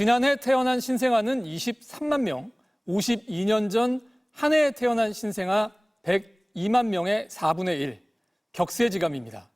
지난해 태어난 신생아는 23만 명, 52년 전 한 해에 태어난 신생아 102만 명의 4분의 1, 격세지감입니다.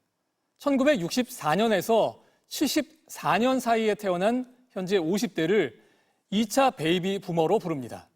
1964년에서 74년 사이에 태어난 현재 50대를 2차 베이비 부머로 부릅니다.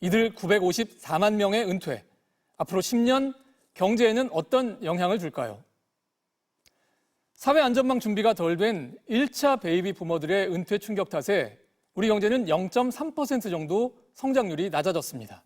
이들 954만 명의 은퇴, 앞으로 10년 경제에는 어떤 영향을 줄까요? 사회 안전망 준비가 덜 된 1차 베이비 부머들의 은퇴 충격 탓에 우리 경제는 0.3% 정도 성장률이 낮아졌습니다.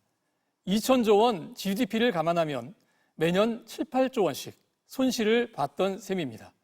2천조 원 GDP를 감안하면 매년 7, 8조 원씩 손실을 봤던 셈입니다.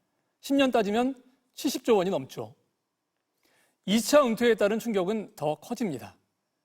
10년 따지면 70조 원이 넘죠. 2차 은퇴에 따른 충격은 더 커집니다.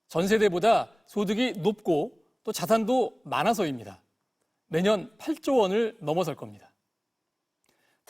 전 세대보다 소득이 높고 또 자산도 많아서입니다. 매년 8조 원을 넘어설 겁니다.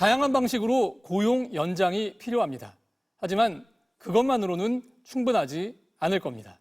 다양한 방식으로 고용 연장이 필요합니다. 하지만 그것만으로는 충분하지 않을 겁니다.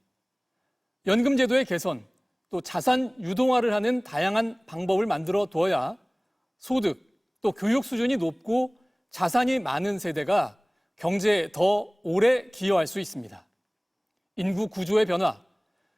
연금제도의 개선, 또 자산 유동화를 하는 다양한 방법을 만들어 두어야 소득, 또 교육 수준이 높고 자산이 많은 세대가 경제에 더 오래 기여할 수 있습니다. 인구 구조의 변화,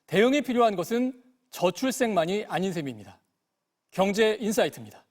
대응이 필요한 것은 저출생만이 아닌 셈입니다. 경제 인사이트입니다.